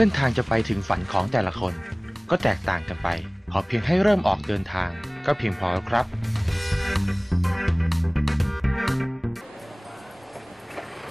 ส้นทางจะไปถึงฝันของแต่ละคน ก็แตกต่างกันไป ขอเพียงให้เริ่มออกเดินทาง ก็เพียงพอแล้วครับ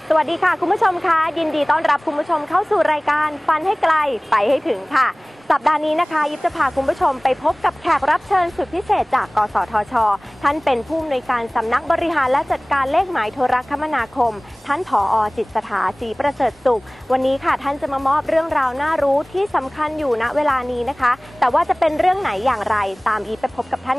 สวัสดีค่ะ คุณผู้ชมคะยินดีต้อนรับคุณผู้ชมเข้าสู่รายการฟันให้ไกลไปให้ถึงค่ะ สัปดาห์นี้นะคะยิบจะพาคุณผู้ชมไปพบกับแขกรับเชิญสุดพิเศษจาก กสทช ท่านเป็นผู้อำนวยการสำนักบริหารและจัดการเลขหมายโทรคมนาคม ท่านผออจิตสถาศรีประเสริฐสุข วันนี้ค่ะท่านจะมามอบเรื่องราวน่ารู้ที่สำคัญอยู่ณเวลานี้นะคะ แต่ว่าจะเป็นเรื่องไหนอย่างไรตามอีฟไปพบกับท่าน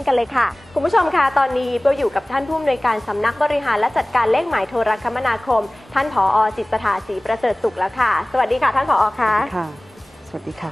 กันเลยค่ะ คุณผู้ชมคะตอนนี้อีฟก็อยู่กับท่านผู้อำนวยการสำนักบริหารและจัดการเลขหมายโทรคมนาคม ท่านผออจิตสถาศรีประเสริฐสุขแล้วค่ะ สวัสดีค่ะ ท่านผอคะค่ะ สวัสดีค่ะ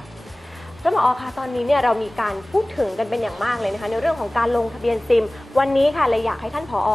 ท่านผอคะตอนนี้เนี่ยเรามีการพูดถึงกันเป็นอย่างมากเลยนะคะ ในเรื่องของการลงทะเบียนซิม วันนี้ค่ะเลยอยากให้ท่านผอ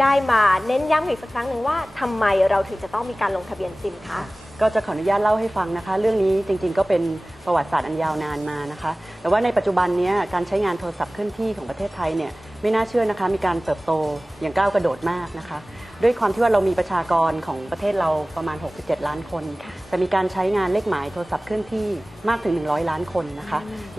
ได้มาเน้นย้ำอีกสักครั้งหนึ่งว่าทำไมเราถึงจะต้องมีการลงทะเบียนซิมคะ ก็จะขออนุญาตเล่าให้ฟังนะคะ เรื่องนี้จริงๆก็เป็นประวัติศาสตร์อันยาวนานมานะคะ แต่ว่าในปัจจุบันเนี้ยการใช้งานโทรศัพท์เคลื่อนที่ของประเทศไทยเนี่ยไม่น่าเชื่อนะคะมีการเติบโตอย่างก้าวกระโดดมากนะคะ ด้วยความที่ว่าเรามีประชากรของประเทศเราประมาณ 67 ล้านคน แต่มีการใช้งานเลขหมายโทรศัพท์เคลื่อนที่มากถึง 100 ล้านคนนะคะ แ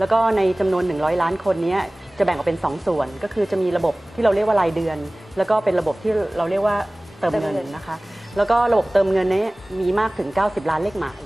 ล้วก็ในจำนวน 100 ล้านคนเนี้ยจะแบ่งออกเป็น 2 ส่วน ก็คือจะมีระบบที่เราเรียกว่ารายเดือน แล้วก็เป็นระบบที่เราเรียกว่าเติมเติมเงินเงินนะคะ แล้วก็ระบบเติมเงินเนี้มีมากถึง 90 ล้านเลขหมาย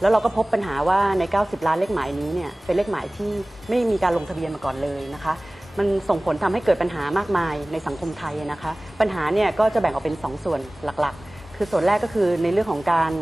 แล้วเราก็พบปัญหาว่าใน 90 ล้านเลขหมายนี้เนี่ยเป็นเลขหมายที่ไม่มีการลงทะเบียนมาก่อนเลยนะคะ มันส่งผลทำให้เกิดปัญหามากมายในสังคมไทยนะคะ ปัญหาเนี่ยก็จะแบ่งออกเป็น 2 ส่วนหลักๆ คือส่วนแรกก็คือในเรื่องของการ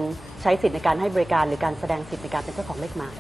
ใช้สิทธิ์ในการให้บริการ หรือการแสดงสิทธิ์ในการเป็นเจ้าของเลขหมาย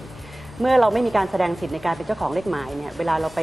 เมื่อเราไม่มีการแสดงสิทธิ์ในการเป็นเจ้าของเลขหมายเนี่ยเวลาเราไป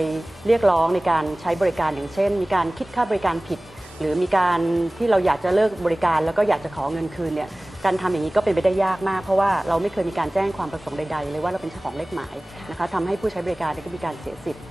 เรียกร้องในการใช้บริการอย่างเช่น มีการคิดค่าบริการผิด หรือมีการที่เราอยากจะเลิกบริการแล้วก็อยากจะขอเงินคืนเนี่ยการทำอย่างนี้ก็เป็นไปได้ยากมาก เพราะว่าเราไม่เคยมีการแจ้งความประสงค์ใดๆเลยว่าเราเป็นเจ้าของเลขหมายนะคะทำให้ผู้ใช้บริการนี่ก็มีการเสียสิทธิ์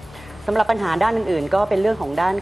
สำหรับปัญหาด้านอื่นๆ ก็เป็นเรื่องของด้าน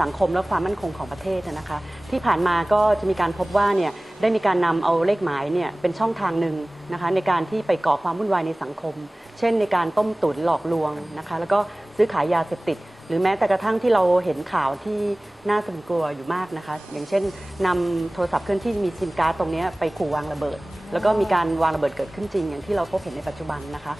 สังคมและความมั่นคงของประเทศนะคะ ที่ผ่านมาก็จะมีการพบว่าเนี่ยได้มีการนำเอาเลขหมายเนี่ยเป็นช่องทางหนึ่งนะคะในการที่ไปก่อความวุ่นวายในสังคม เช่นในการต้มตุ๋นหลอกลวงนะคะแล้วก็ซื้อขายยาเสพติด หรือแม้แต่กระทั่งที่เราเห็นข่าวที่น่าสะพรึงกลัวอยู่มากนะคะ อย่างเช่นนำโทรศัพท์เคลื่อนที่มีซิมการ์ดตรงนี้ไปขู่วางระเบิด แล้วก็มีการวางระเบิดเกิดขึ้นจริงอย่างที่เราพบเห็นในปัจจุบันนะคะ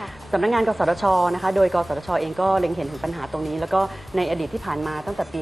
ค่ะสำนักงานกสทชนะคะโดยกสทชเองก็เล็งเห็นถึงปัญหาตรงนี้ แล้วก็ในอดีตที่ผ่านมาตั้งแต่ปี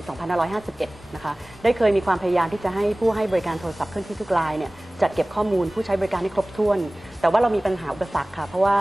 2551 นะคะได้เคยมีความพยายามที่จะให้ผู้ให้บริการโทรศัพท์เคลื่อนที่ทุกรายเนี่ยจัดเก็บข้อมูลผู้ใช้บริการให้ครบถ้วน แต่ว่าเรามีปัญหาอุปสรรคค่ะเพราะว่า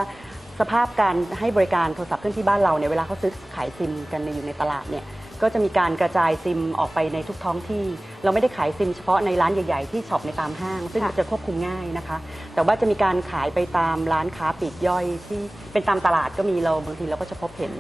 สภาพการให้บริการโทรศัพท์เคลื่อนที่บ้านเราเนี่ยเวลาเขาซื้อขายซิมกันในอยู่ในตลาดเนี่ย ก็จะมีการกระจายซิมออกไปในทุกท้องที่ เราไม่ได้ขายซิมเฉพาะในร้านใหญ่ ๆ ที่ช็อปในตามห้าง ซึ่งค่ะจะควบคุมง่ายนะคะ แต่ว่าจะมีการขายไปตามร้านค้าปลีกย่อยที่เป็นตามตลาดก็มีเราบางทีเราก็จะพบเห็น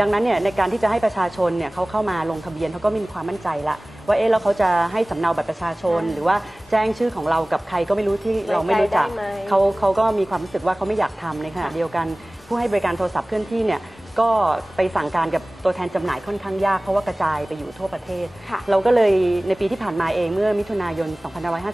ดังนั้นเนี่ยในการที่จะให้ประชาชนเนี่ยเขาเข้ามาลงทะเบียนเขาก็ไม่มีความมั่นใจละว่าเอ๊ะแล้วเขาจะให้สำเนาบัตรประชาชน หรือว่าแจ้งชื่อของเรากับใครก็ไม่รู้ที่เราไม่รู้จักไว้ใจได้ไหม เขาเขาก็มีความรู้สึกว่าเขาไม่อยากทำในขณะเดียวกัน ผู้ให้บริการโทรศัพท์เคลื่อนที่เนี่ย ก็ไปสั่งการกับตัวแทนจำหน่ายค่อนข้างยากเพราะว่ากระจายไปอยู่ทั่วประเทศ ค่ะเราก็เลยในปีที่ผ่านมาเองเมื่อมิถุนายน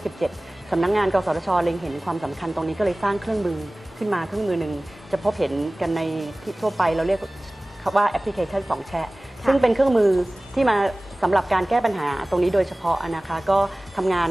2557 สำนักงานกสทชเล็งเห็นความสำคัญตรงนี้ก็เลยสร้างเครื่องมือขึ้นมาเครื่องมือหนึ่งจะพบเห็นกันในที่ทั่วไปเราเรียกว่าแอปพลิเคชัน2แชะซึ่งเป็นเครื่องมือที่มาสำหรับการแก้ปัญหาตรงนี้โดยเฉพาะนะคะก็ทำงาน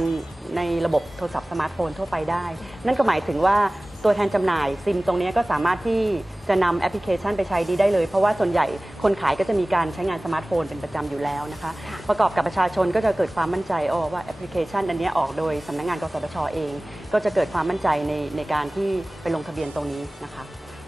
ในระบบโทรศัพท์สมาร์ทโฟนทั่วไปได้ นั่นก็หมายถึงว่า ตัวแทนจำหน่ายซิมตรงนี้ก็สามารถที่จะนำแอปพลิเคชันไปใช้ดีได้เลย เพราะว่าส่วนใหญ่คนขายก็จะมีการใช้งานสมาร์ทโฟนเป็นประจำอยู่แล้วนะคะ ประกอบกับประชาชนก็จะเกิดความมั่นใจอ๋อว่าแอปพลิเคชันอันเนี้ยออกโดยสำนักงานกสทชเอง ก็จะเกิดความมั่นใจในในการที่ไปลงทะเบียนตรงนี้นะคะ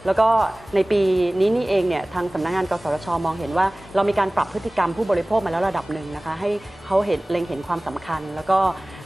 แล้วก็ในปีนี้นี่เองเนี่ยทางสำนักงาน กสทช มองเห็นว่า เรามีการปรับพฤติกรรมผู้บริโภคมาแล้วระดับหนึ่งนะคะ ให้เขาเห็นเล็งเห็นความสำคัญ แล้วก็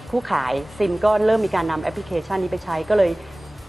ผู้ขายซิมก็เริ่มมีการนำแอปพลิเคชันนี้ไปใช้ก็เลย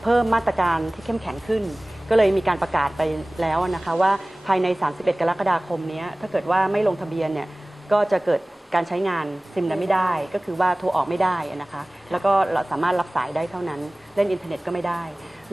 เพิ่มมาตรการที่เข้มแข็งขึ้น ก็เลยมีการประกาศไปแล้วนะคะว่าภายใน 31 กรกฎาคมนี้ถ้าเกิดว่าไม่ลงทะเบียนเนี่ยก็จะเกิดการใช้งานซิมนั้นไม่ได้ ก็คือว่าโทรออกไม่ได้นะคะแล้วก็เราสามารถรับสายได้เท่านั้น เล่นอินเทอร์เน็ตก็ไม่ได้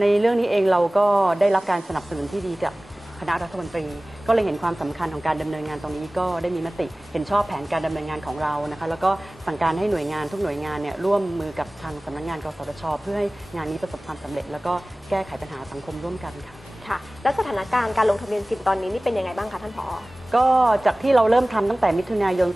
ในเรื่องนี้เองเราก็ได้รับการสนับสนุนที่ดีจาก คณะรัฐมนตรี ก็เลยเห็นความสำคัญของการดำเนินงานตรงนี้ก็ได้มีมติเห็นชอบแผนการดำเนินงานของเรานะคะแล้วก็สั่งการให้หน่วยงานทุกหน่วยงานเนี่ยร่วมมือกับทางสำนักงานกสทช เพื่อให้งานนี้ประสบความสำเร็จ แล้วก็แก้ไขปัญหาสังคมร่วมกันค่ะค่ะแล้วสถานการณ์การลงทะเบียนซิมตอนนี้นี่เป็นยังไงบ้างคะท่านผอ ก็จากที่เราเริ่มทำตั้งแต่มิถุนายน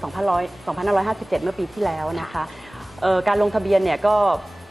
2557 เมื่อปีที่แล้วนะคะเอ่อการลงทะเบียนเนี่ยก็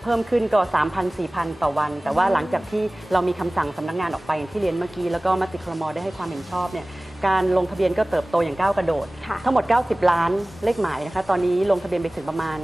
เพิ่มขึ้นก็ 3,000 4,000 ต่อวัน แต่ว่าหลังจากที่เรามีคำสั่งสำนักงานออกไปอย่างที่เรียนเมื่อกี้ แล้วก็มติครมได้ให้ความเห็นชอบเนี่ยการลงทะเบียนก็เติบโตอย่างก้าวกระโดด ค่ะ ทั้งหมด 90 ล้านเลขหมายนะคะ ตอนนี้ลงทะเบียนไปถึงประมาณ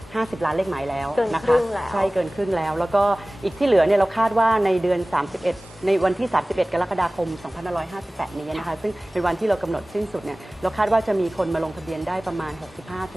50 ล้านเลขหมายแล้วเกินนะคคะรึ่งแล้ว ใช่เกินครึ่งแล้ว แล้วก็อีกที่เหลือเนี่ยเราคาดว่าในเดือน 31 ในวันที่ 31 กรกฎาคม 2558 นี้นะคะ ซึ่งเป็นวันที่เรากำหนดสิ้นสุดเนี่ยเราคาดว่าจะมีคนมาลงทะเบียนได้ประมาณ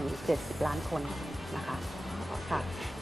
65-70 ล้านคนนะคะค่ะ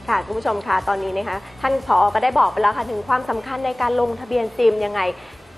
ค่ะคุณผู้ชมคะตอนนี้นะคะท่านผอก็ได้บอกไปแล้วค่ะถึงความสำคัญในการลงทะเบียนซิมยังไง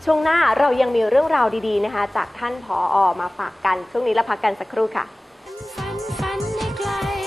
ช่วงหน้าเรายังมีเรื่องราวดีๆนะคะ จากท่านผออมาฝากกัน ช่วงนี้เราพักกันสักครู่ค่ะฝันฝันให้ไกง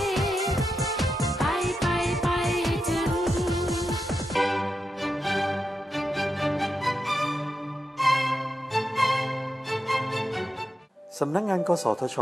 สำนักงานกสทช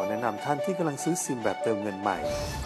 ขอแนะนำท่านที่กำลังซื้อซิมแบบเติมเงินใหม่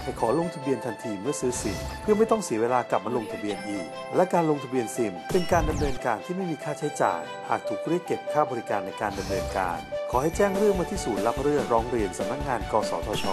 ให้ขอลงทะเบียนทันทีเมื่อซื้อซิม เพื่อไม่ต้องเสียเวลากลับมาลงทะเบียนอีก และการลงทะเบียนซิม เป็นการดำเนินการที่ไม่มีค่าใช้จ่าย หากถูกเรียกเก็บค่าบริการในการดำเนินการ ขอให้แจ้งเรื่องมาที่ศูนย์รับเรื่องร้องเรียนสำนักงาน กสทช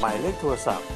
หมายเลขโทรศัพท์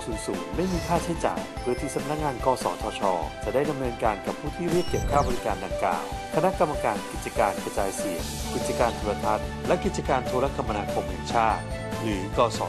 1200 ไม่มีค่าใช้จ่าย เพื่อที่สำนักงาน กสทช จะได้ดำเนินการกับผู้ที่เรียกเก็บค่าบริการดังกล่าว คณะกรรมการกิจการกระจายเสียง กิจการโทรทัศน์ และกิจการโทรคมนาคมแห่งชาติ หรือกส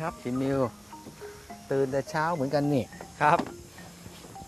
ครับพี่มิวตื่นแต่เช้าเหมือนกันนี่ครับ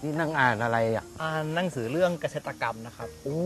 นี่นั่งอ่านอะไรอะ อ่านหนังสือเรื่องเกษตรกรรมนะครับโอ้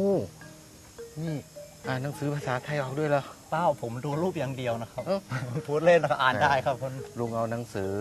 นี่อ่านหนังสือภาษาไทยออกด้วยเหรอ เป้าผมดูรูปอย่างเดียวนะครับเอ้า พูดเล่นนะครับอ่านได้ครับคุณลุงเอาหนังสือ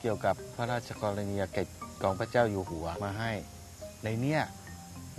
เกี่ยวกับพระราชกรณียกิจของพระเจ้าอยู่หัวมาให้ ในเนี้ย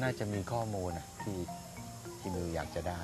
น่าจะมีข้อมูลนะที่ที่มิวอยากจะได้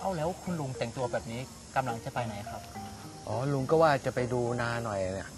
เอาแล้วคุณลุงแต่งตัวแบบนี้กำลังจะไปไหนครับ อ๋อลุงก็ว่าจะไปดูนาหน่อยเนี่ย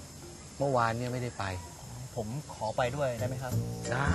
เมื่อวานเนี่ยไม่ได้ไป ผมขอไปด้วยได้ไหมครับ ได้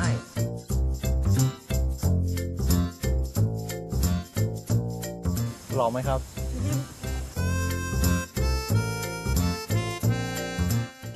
หล่อไหมครับ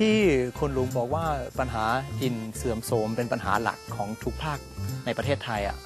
ที่คุณลุงบอกว่าปัญหาดินเสื่อมโทรมเป็นปัญหาหลักของทุกภาคในประเทศไทยอะ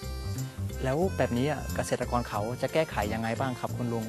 แล้วแบบนี้อะเกษตรกรเขาจะแก้ไขยังไงบ้างครับคุณลุง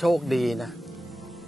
โชคดีนะ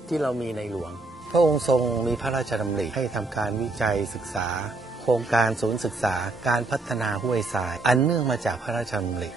ที่เรามีในหลวง พระองค์ทรงมีพระราชดำริให้ทำการวิจัยศึกษา โครงการศูนย์ศึกษา การพัฒนาห้วยทราย อันเนื่องมาจากพระราชดำริ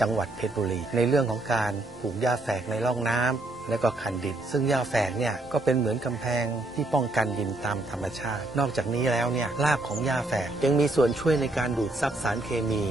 จังหวัดเพชรบุรี ในเรื่องของการปลูกหญ้าแฝกในร่องน้ำและก็คันดิน ซึ่งหญ้าแฝกเนี่ยก็เป็นเหมือนกำแพงที่ป้องกันดินตามธรรมชาติ นอกจากนี้แล้วเนี่ยรากของหญ้าแฝกยังมีส่วนช่วยในการดูดซับสารเคมี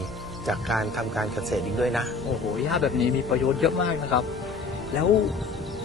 จากการทำการเกษตรอีกด้วยนะ โอ้โหหญ้าแบบนี้มีประโยชน์เยอะมากนะครับ แล้ว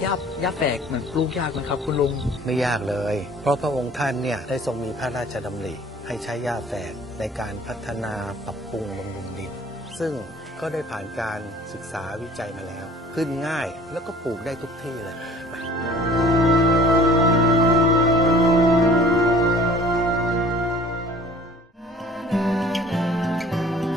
หญ้าหญ้าแปลกเหมือนปลูกยากไหมครับ คุณลุง ไม่ยากเลย เพราะพระองค์ท่านเนี่ยได้ทรงมีพระราชดำริให้ใช้หญ้าแฝกในการพัฒนาปรับปรุงบำรุงดิน ซึ่งก็ได้ผ่านการศึกษาวิจัยมาแล้ว ขึ้นง่ายแล้วก็ปลูกได้ทุกที่เลย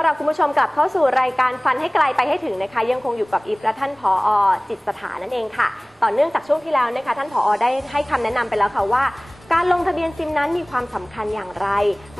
อนรับคุณผู้ชมกลับเข้าสู่รายการฟันให้ไกลไปให้ถึงนะคะ ยังคงอยู่กับอิฟและท่านผอจิตสถานนั่นเองค่ะ ต่อเนื่องจากช่วงที่แล้วนะคะท่านผอได้ให้คำแนะนำไปแล้วค่ะว่า การลงทะเบียนซิมนั้นมีความสำคัญอย่างไร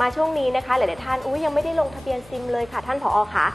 มาช่วงนี้นะคะหลายๆท่านอุ้ยยังไม่ได้ลงทะเบียนซิมเลยค่ะ ท่านผอคะ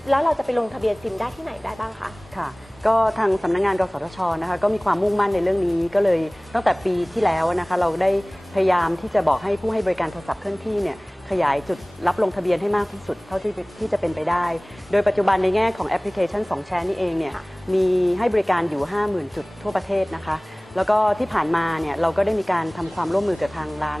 แล้วเราจะไปลงทะเบียนซิมได้ที่ไหนได้บ้างคะค่ะก็ทางสำนักงานกสทชนะคะก็มีความมุ่งมั่นในเรื่องนี้ก็เลยตั้งแต่ปีที่แล้วนะคะเราได้พยายามที่จะบอกให้ผู้ให้บริการโทรศัพท์เคลื่อนที่เนี่ย ขยายจุดรับลงทะเบียนให้มากที่สุดเท่าที่ที่จะเป็นไปได้ โดยปัจจุบันในแง่ของแอปพลิเคชัน 2 แชร์นี่เองเนี่ยค่ะมีให้บริการอยู่ 50,000 จุดทั่วประเทศนะคะ แล้วก็ที่ผ่านมาเนี่ยเราก็ได้มีการทำความร่วมมือกับทางร้าน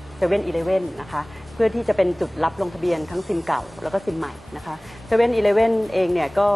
7 e เ e ่ e อนะคะ เพื่อที่จะเป็นจุดรับลงทะเบียนทั้งซิมเก่าแล้วก็ซิมใหม่นะคะ7 e เ e ่ e อเองเนี่ยก็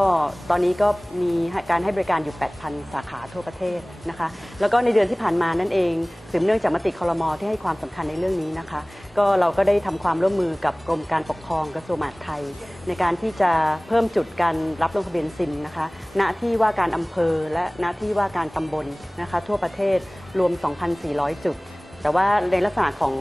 ตอนนี้ก็มีการให้บริการอยู่ 8,000 สาขาทั่วประเทศนะคะแล้วก็ในเดือนที่ผ่านมานั่นเองสืบเนื่องจากมติคอรมอที่ให้ความสำคัญในเรื่องนี้นะคะ ก็เราก็ได้ทำความร่วมมือกับกรมการปกครองกระทรวงมหาดไทย ในการที่จะเพิ่มจุดการรับลงทะเบียนซิมนะคะณที่ว่าการอำเภอและณที่ว่าการตำบลนะคะทั่วประเทศรวม 2,400 จุด แต่ว่าในลักษณะของ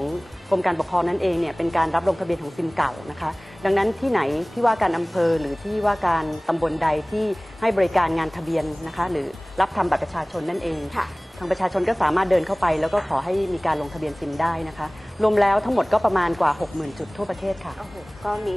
กรมการปกครองนั่นเองเนี่ยเป็นการรับลงทะเบียนของซิมเก่านะคะ ดังนั้นที่ไหนที่ว่าการอำเภอหรือที่ว่าการตำบลใดที่ให้บริการงานทะเบียนนะคะหรือรับทำบัตรประชาชนนั่นเองค่ะทางประชาชนก็สามารถเดินเข้าไป แล้วก็ขอให้มีการลงทะเบียนซิมได้นะคะรวมแล้วทั้งหมดก็ประมาณกว่า 60,000 จุดทั่วประเทศค่ะ โอ้โห ก็มี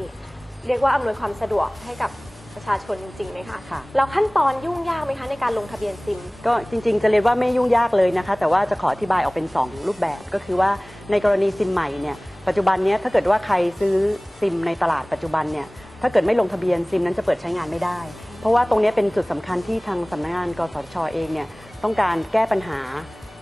เรียกว่าอำนวยความสะดวกให้กับประชาชนจริงๆไหมคะค่ะ แล้วขั้นตอนยุ่งยากไหมคะในการลงทะเบียนซิม ก็จริงๆ จะเรียนว่าไม่ยุ่งยากเลยนะคะ แต่ว่าจะขออธิบายออกเป็น 2 รูปแบบก็คือว่า ในกรณีซิมใหม่เนี่ยปัจจุบันเนี้ยถ้าเกิดว่าใครซื้อซิมในตลาดปัจจุบันเนี่ยถ้าเกิดไม่ลงทะเบียนซิมนั้นจะเปิดใช้งานไม่ได้ เพราะว่าตรงเนี้ยเป็นจุดสำคัญที่ทางสำนักงานกสทชเองเนี่ยต้องการแก้ปัญหา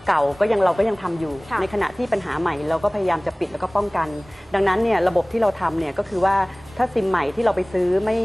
เก่าก็ยังเราก็ยังทำอยู่ค่ะในขณะที่ปัญหาใหม่เราก็พยายามจะปิดแล้วก็ป้องกัน ดังนั้นเนี่ยระบบที่เราทำเนี่ยก็คือว่าถ้าซิมใหม่ที่เราไปซื้อไม่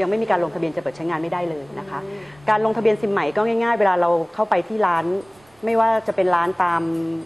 ยังไม่มีการลงทะเบียนจะเปิดใช้งานไม่ได้เลยนะคะ การลงทะเบียนซิมใหม่ก็ง่ายๆ เวลาเราเข้าไปที่ร้าน ไม่ว่าจะเป็นร้านตาม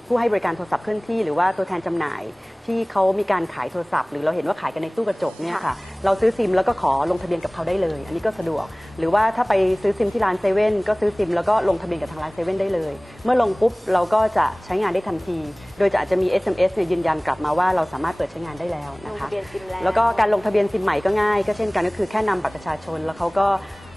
ผู้ให้บริการโทรศัพท์เคลื่อนที่หรือว่าตัวแทนจำหน่าย ที่เขามีการขายโทรศัพท์ หรือเราเห็นว่าขายกันในตู้กระจกเนี่ยค่ะค่ะ เราซื้อซิมแล้วก็ขอลงทะเบียนกับเขาได้เลย อันนี้ก็สะดวก หรือว่าถ้าไปซื้อซิมที่ร้านเซเว่นก็ซื้อซิมแล้วก็ลงทะเบียนกับทางร้านเซเว่นได้เลย เมื่อลงปุ๊บเราก็จะใช้งานได้ทันที โดยจะอาจจะมี SMS เนี่ยยืนยันกลับมาว่าเราสามารถเปิดใช้งานได้แล้วลนะงคะทะเบียนซิมแล้ว แล้วก็การลงทะเบียนซิมใหม่ก็ง่ายก็เช่นกันก็คือแค่นำบัตรประชาชนแล้วเขาก็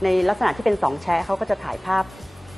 ในลักษณะที่เป็นสองแชร์เขาก็จะถ่ายภาพ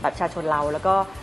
บัตรประชาชนเรา แล้วก็เอ่อ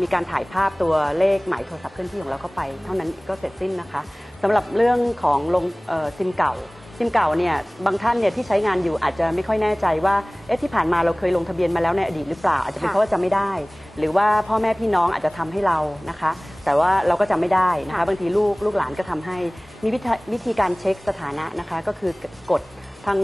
มีการถ่ายภาพตัวเลขหมายโทรศัพท์เคลื่อนที่ของเราเข้าไป เท่านั้นก็เสร็จสิ้นนะคะสำหรับเรื่องของลงเอ่อซิมเก่าซิมเก่าเนี่ยบางท่านเนี่ยที่ใช้งานอยู่อาจจะไม่ค่อยแน่ใจว่าเอ๊ะที่ผ่านมาเราเคยลงทะเบียนมาแล้วในอดีตหรือเปล่า อาจจะเป็นค่ะเพราะว่าจำไม่ได้ หรือว่าพ่อแม่พี่น้องอาจจะทำให้เรานะคะ แต่ว่าเราก็จำไม่ได้นะคะค่ะบางทีลูกลูกหลานก็ทำให้มีวิธีวิธีการเช็คสถานะนะคะ ก็คือกดทาง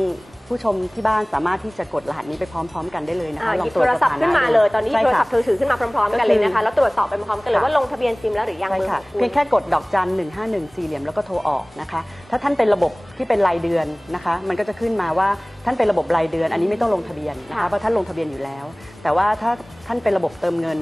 ผู้ชมที่บ้านสามารถที่จะกดรหัสนี้ไปพร้อม ๆ กันได้เลยนะอ่าคะหยิบโทรศัพท์ขึ้นมาเลยตอนนี้ใช่โทรศัค่ะพท์มือถือขึ้นมาพร้อมๆกันเลยนะคะแล้วตรวจสอบไปพร้อมๆกันเลยค่ะว่าลงทะเบียนซิมแล้วหรือยังใช่เบอร์ขค่ะองคุณเพียงแค่กดดอกจันหนึ่งห้าหนึ่งสี่เหลี่ยมแล้วก็โทรออกนะคะ ถ้าท่านเป็นระบบที่เป็นรายเดือนนะคะ มันก็จะขึ้นมาว่าท่านเป็นระบบรายเดือน อันนี้ไม่ต้องลงทะเบียนนะคะค่ะเพราะท่านลงทะเบียนอยู่แล้ว แต่ว่าถ้าท่านเป็นระบบเติมเงิน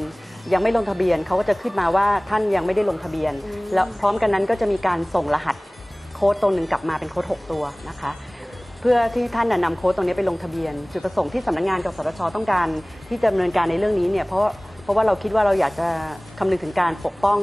ยังไม่ลงทะเบียนเขาก็จะขึ้นมาว่าท่านยังไม่ได้ลงทะเบียน แล้วพร้อมกันนั้นก็จะมีการส่งรหัสโค้ดตัวหนึ่งกลับมาเป็นโค้ดหกตัวนะคะ เพื่อที่ท่านน่ะนำโค้ดตรงนี้ไปลงทะเบียน จุดประสงค์ที่สำนักงานกสทชต้องการที่จะดำเนินการในเรื่องนี้เนี่ยเพราะเพราะว่าเราคิดว่าเราอยากจะคำนึงถึงการปกป้อง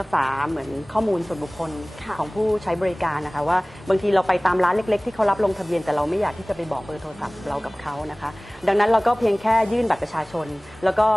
รักษาเหมือนข้อมูลส่วนบุคคลค่ะของผู้ใช้บริการนะคะว่าบางทีเราไปตามร้านเล็ก ๆ ที่เขารับลงทะเบียนแต่เราไม่อยากที่จะไปบอกเบอร์โทรศัพท์เรากับเขานะคะ ดังนั้นเราก็เพียงแค่ยื่นบัตรประชาชน แล้วก็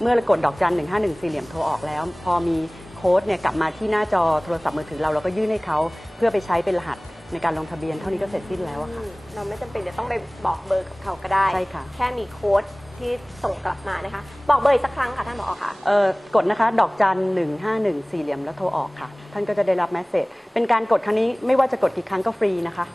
เมื่อกดดอกจันหนึ่งห้าหนึ่งสี่เหลี่ยมโทรออกแล้ว พอมีโค้ดเนี่ยกลับมาที่หน้าจอโทรศัพท์มือถือเราเราก็ยื่นให้เขาเพื่อไปใช้เป็นรหัส ในการลงทะเบียนเท่านี้ก็เสร็จสิ้นแล้วอะค่ะอืมเราไม่จำเป็นจะต้องไปบอกเบอร์กับเขาก็ได้ใช่ค่ะ แค่มีโค้ดที่ส่งกลับมานะคะ บอกเบอร์อีกสักครั้งค่ะท่านผอค่ะ เอ่อกดนะคะดอกจันหนึ่งห้าหนึ่งสี่เหลี่ยมแล้วโทรออกค่ะ ท่านก็จะได้รับแมสเซจเป็นการกดครั้งนี้ไม่ว่าจะกดกี่ครั้งก็ฟรีนะคะ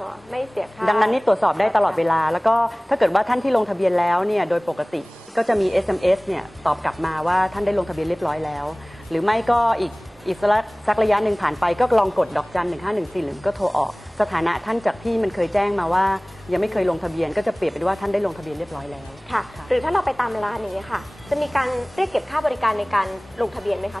อ๋อไม่เสียค่าดังนั้นนี่ตรวจสอบได้ตลอดเวลา แล้วก็ถ้าเกิดว่าท่านที่ลงทะเบียนแล้วเนี่ยโดยปกติก็จะมี SMS เนี่ยตอบกลับมาว่าท่านได้ลงทะเบียนเรียบร้อยแล้ว หรือไม่ก็อีก อีกสักสักระยะหนึ่งผ่านไปก็ลองกดดอกจันหนึ่งห้าหนึ่งสี่หรือก็โทรออก สถานะท่านจากที่มันเคยแจ้งมาว่า ยังไม่เคยลงทะเบียน ก็จะเปรียบเป็นว่าท่านได้ลงทะเบียนเรียบร้อยแล้ว ค่ะ หรือถ้าเราไปตามร้านอย่างนี้ยค่ะ จะมีการเรียกเก็บค่าบริการในการลงทะเบียนไหมคะ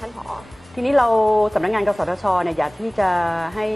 ท่านผอ ทีนี้เราสำนักงานกสทชเนี่ยอยากที่จะให้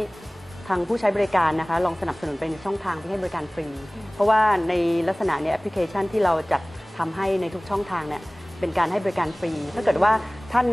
ทางผู้ใช้บริการนะคะลองสนับสนุนเป็นช่องทางที่ให้บริการฟรี เพราะว่าในลักษณะเนี้แอปพลิเคชันที่เราจัดทำให้ในทุกช่องทางเนี่ยเป็นการให้บริการฟรี ถ้าเกิดว่าท่าน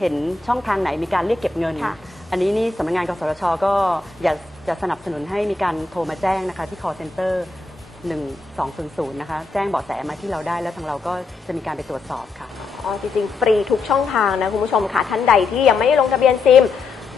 เห็นช่องทางไหนมีการเรียกเก็บเงิน ค่ะอันนี้นี่สำนักงานกสทชก็อยากจะสนับสนุนให้มีการโทรมาแจ้งนะคะที่ call center 1200นะคะแจ้งเบาะแสมาที่เราได้แล้วทางเราก็จะมีการไปตรวจสอบค่ะ อ๋อจริงๆ ฟรีทุกช่องทางนะคุณผู้ชมค่ะ ท่านใดที่ยังไม่ได้ลงทะเบียนซิม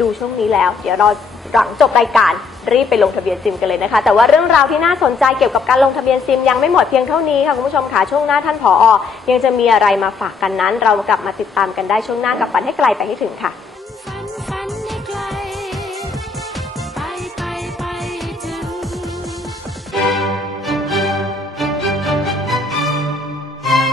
ดูช่วงนี้แล้ว เดี๋ยวรอหลังจบรายการรีบไปลงทะเบียนซิมกันเลยนะคะ แต่ว่าเรื่องราวที่น่าสนใจเกี่ยวกับการลงทะเบียนซิมยังไม่หมดเพียงเท่านี้ค่ะคุณผู้ชมค่ะช่วงหน้าท่านผอยังจะมีอะไรมาฝากกันนั้น เรากลับมาติดตามกันได้ช่วงหน้ากับฝันให้ไกลไปให้ถึงค่ะ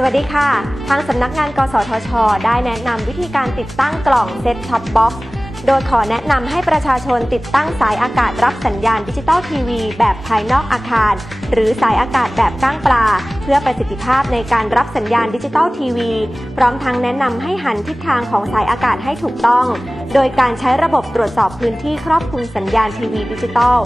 สวัสดีค่ะ ทางสำนักงาน กสทช ได้แนะนำวิธีการติดตั้งกล่องเซ็ตท็อปบ็อกซ์โดยขอแนะนำให้ประชาชนติดตั้งสายอากาศรับสัญญาณดิจิตอลทีวี แบบภายนอกอาคาร หรือสายอากาศแบบก้างปลา เพื่อประสิทธิภาพในการรับสัญญาณดิจิตอลทีวี พร้อมทั้งแนะนำให้หันทิศทางของสายอากาศให้ถูกต้อง โดยการใช้ระบบตรวจสอบพื้นที่ครอบคลุมสัญญาณทีวีดิจิตอล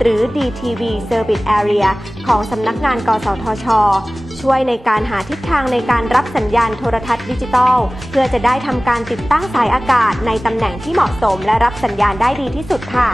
หรือ DTV Service Area ของสำนักงาน กสทช ช่วยในการหาทิศทางในการรับสัญญาณโทรทัศน์ดิจิตอลเพื่อจะได้ทำการติดตั้งสายอากาศในตำแหน่งที่เหมาะสมและรับสัญญาณได้ดีที่สุดค่ะ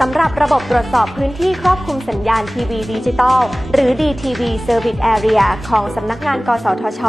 สำหรับระบบตรวจสอบพื้นที่ครอบคลุมสัญญาณทีวีดิจิตอลหรือ DTV Service Area ของสำนักงาน กสทช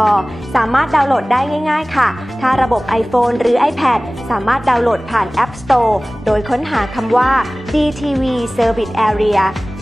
สามารถดาวน์โหลดได้ง่าย ๆ ค่ะ ถ้าระบบ iPhone หรือ iPad สามารถดาวน์โหลดผ่าน App Store โดยค้นหาคำว่า DTV Service Area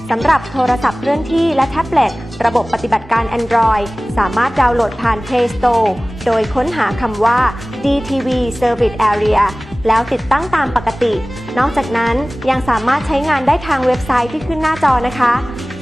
สำหรับโทรศัพท์เคลื่อนที่และแท็บเล็ต ระบบปฏิบัติการ Android สามารถดาวน์โหลดผ่าน Play Store โดยค้นหาคำว่า DTV Service Area แล้วติดตั้งตามปกติ นอกจากนั้นยังสามารถใช้งานได้ทางเว็บไซต์ที่ขึ้นหน้าจอนะคะ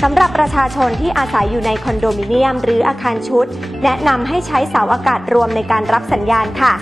สำหรับประชาชนที่อาศัยอยู่ในคอนโดมิเนียม หรืออาคารชุด แนะนำให้ใช้เสาอากาศรวมในการรับสัญญาณค่ะ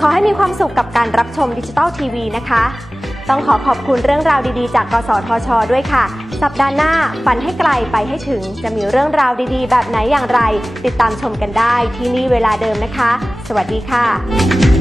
ขอให้มีความสุขกับการรับชมดิจิตอลทีวีนะคะ ต้องขอขอบคุณเรื่องราวดีๆ จากกสทช ด้วยค่ะ สัปดาห์หน้าฝันให้ไกลไปให้ถึงจะมีเรื่องราวดีๆ แบบไหนอย่างไร ติดตามชมกันได้ที่นี่เวลาเดิมนะคะ สวัสดีค่ะ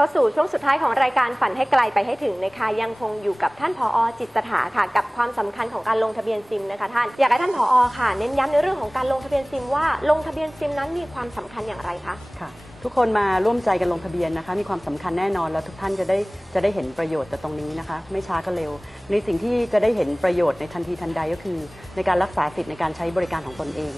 เข้าสู่ช่วงสุดท้ายของรายการฝันให้ไกลไปให้ถึงนะคะยังคงอยู่กับท่านผอจิตถาค่ะ กับความสำคัญของการลงทะเบียนซิมนะคะท่านอยากให้ท่านผอค่ะ เน้นย้ำในเรื่องของการลงทะเบียนซิมว่าลงทะเบียนซิมนั้นมีความสำคัญอย่างไรคะค่ะ ทุกคนมาร่วมใจกันลงทะเบียนนะคะ มีความสำคัญแน่นอนแล้วทุกท่านจะได้จะได้เห็นประโยชน์จากตรงนี้นะคะ ไม่ช้าก็เร็ว ในสิ่งที่จะได้เห็นประโยชน์ในทันทีทันใดก็คือ ในการรักษาสิทธิ์ในการใช้บริการของตนเอง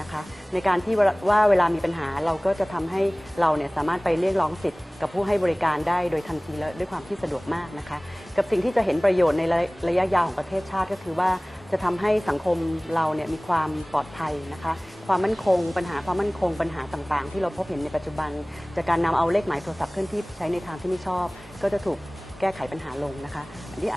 นะคะ ในการที่ว่าเวลามีปัญหาเราก็จะทำให้เราเนี่ยสามารถไปเรียกร้องสิทธิ์กับผู้ให้บริการได้โดยทันทีและด้วยความที่สะดวกมากนะคะ กับสิ่งที่จะเห็นประโยชน์ในระระยะยาวของประเทศชาติก็คือว่าจะทำให้สังคมเราเนี่ยมีความปลอดภัยนะคะ ความมั่นคง ปัญหาความมั่นคง ปัญหาต่างๆ ที่เราพบเห็นในปัจจุบัน จากการนำเอาเลขหมายโทรศัพท์เคลื่อนที่ใช้ในทางที่ไม่ชอบ ก็จะถูกแก้ไขปัญหาลงนะคะ อันนี้อ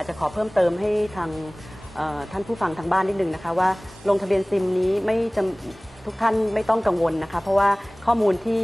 าจจะขอเพิ่มเติมให้ทางท่านผู้ฟังทางบ้านนิดนึงนะคะว่าลงทะเบียนซิมนี้ไม่จำทุกท่านไม่ต้องกังวลนะคะ เพราะว่าข้อมูลที่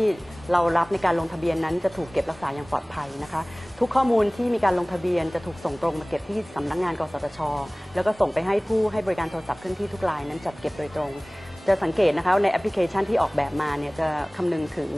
เรารับในการลงทะเบียนนั้นจะถูกเก็บรักษาอย่างปลอดภัยนะคะ ทุกข้อมูลที่มีการลงทะเบียนจะถูกส่งตรงมาเก็บที่สำนักงานกสทช แล้วก็ส่งไปให้ผู้ให้บริการโทรศัพท์เคลื่อนที่ทุกรายนั้นจัดเก็บโดยตรง จะสังเกตนะคะว่าในแอปพลิเคชันที่ออกแบบมาเนี่ยจะคำนึงถึง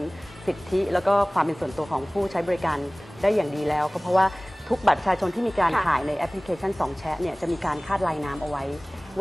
สิทธิ แล้วก็ความเป็นส่วนตัวของผู้ใช้บริการได้อย่างดีแล้ว ก็เพราะว่าทุกบัตรประชาชนที่มีการค่ะถ่ายในแอปพลิเคชัน2แชทเนี่ยจะมีการคาดลายน้ำเอาไว้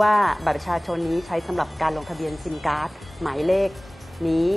ว่าบัตรประชาชนนี้ใช้สำหรับการลงทะเบียนซิมการ์ดหมายเลข นี้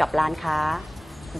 กับร้านค้า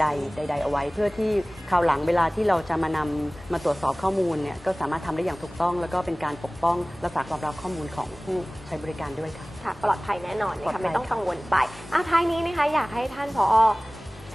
ใดใด ๆ เอาไว้ เพื่อที่คราวหลังเวลาที่เราจะมานำมาตรวจสอบข้อมูลเนี่ยก็สามารถทำได้อย่างถูกต้อง แล้วก็เป็นการปกป้องรักษาความลับข้อมูลของผู้ใช้บริการด้วยค่ะ ค่ะปลอดภัยแน่นอนปลอนะดภัคะย ไม่ต้องค่ะกังวลไปอะท้ายนี้นะคะอยากให้ท่านผอ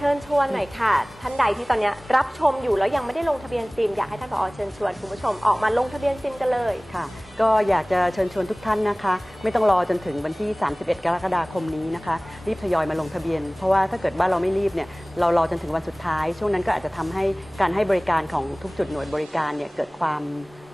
เชิญชวนหน่อยค่ะ ท่านใดที่ตอนเนี้ยรับชมอยู่แล้วยังไม่ได้ลงทะเบียนซิมอยากให้ท่านผอเชิญชวนคุณผู้ชมออกมาลงทะเบียนซิมกันเลย ค่ะ ก็อยากจะเชิญชวนทุกท่านนะคะ ไม่ต้องรอจนถึงวันที่ 31 กรกฎาคมนี้นะคะ รีบทยอยมาลงทะเบียน เพราะว่าถ้าเกิดว่าเราไม่รีบเนี่ยเรารอจนถึงวันสุดท้าย ช่วงนั้นก็อาจจะทำให้การให้บริการของทุกจุดหน่วยบริการเนี่ยเกิดความ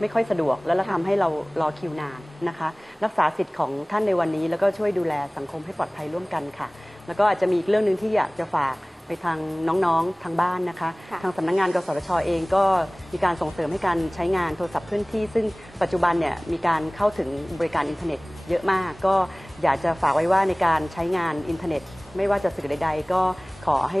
ไม่ค่อยสะดวก แล้วเราทำให้เรารอคิวนานนะคะ รักษาสิทธิ์ของท่านในวันนี้แล้วก็ช่วยดูแลสังคมให้ปลอดภัยร่วมกันค่ะ แล้วก็อาจจะมีอีกเรื่องหนึ่งที่อยากจะฝากไปทางน้องๆทางบ้านนะคะ ค่ะ ทางสำนักงานกสทชเองก็มีการส่งเสริมให้การใช้งานโทรศัพท์เคลื่อนที่ ซึ่งปัจจุบันเนี่ยมีการเข้าถึงบริการอินเทอร์เน็ตเยอะมาก ก็อยากจะฝากไว้ว่าในการใช้งานอินเทอร์เน็ต ไม่ว่าจะสื่อใด ๆ ก็ขอให้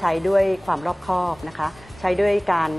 ใช้ด้วยความรอบคอบนะคะใช้ด้วยการ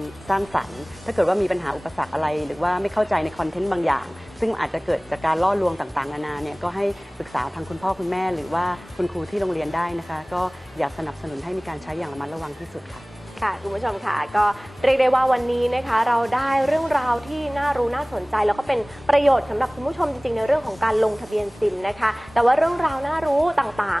สร้างสรรค์ ถ้าเกิดว่ามีปัญหาอุปสรรคอะไร หรือว่าไม่เข้าใจในคอนเทนต์บางอย่าง ซึ่งอาจจะเกิดจากการล่อลวงต่างๆนานาเนี่ยก็ให้ปรึกษาทางคุณพ่อคุณแม่ หรือว่าคุณครูที่โรงเรียนได้นะคะ ก็อยากสนับสนุนให้มีการใช้อย่างระมัดระวังที่สุดค่ะ ค่ะคุณผู้ชมค่ะก็เรียกได้ว่าวันนี้นะคะเราได้เรื่องราวที่น่ารู้น่าสนใจ แล้วก็เป็นประโยชน์สำหรับคุณผู้ชมจริงๆในเรื่องของการลงทะเบียนซิมนะคะ แต่ว่าเรื่องราวน่ารู้ต่าง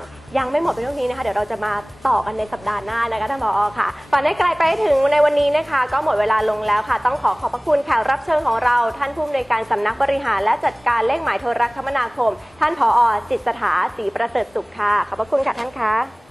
ๆ ยังไม่หมดเพียงเท่านี้นะคะ เดี๋ยวเราจะมาต่อกันในสัปดาห์หน้านะคะท่านผอค่ะฝันให้ไกลไปถึงในวันนี้นะคะ ก็หมดเวลาลงแล้วค่ะ ต้องขอขอบพระคุณแขกรับเชิญของเราท่านผู้อำนวยการสำนักบริหาร และจัดการเลขหมายโทรคมนาคม ท่านผอจิตสถาศรีประเสริฐสุขค่ะขอบพระคุณค่ะท่านคะ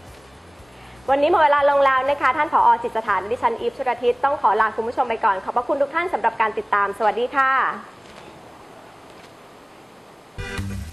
วันนี้หมดเวลาลงแล้วนะคะ ท่านผอจิตสถานดิฉันอีฟชุรทิศต้องขอลาคุณผู้ชมไปก่อน ขอบพระคุณทุกท่านสำหรับการติดตาม สวัสดีค่ะ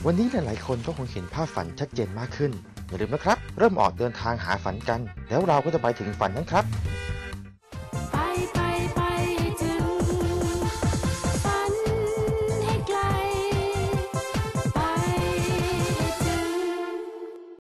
วันนี้หลายๆ คนก็คงเห็นภาพฝันชัดเจนมากขึ้น อย่าลืมนะครับ เริ่มออกเดินทางหาฝันกัน แล้วเราก็จะไปถึงฝันนั้นครับ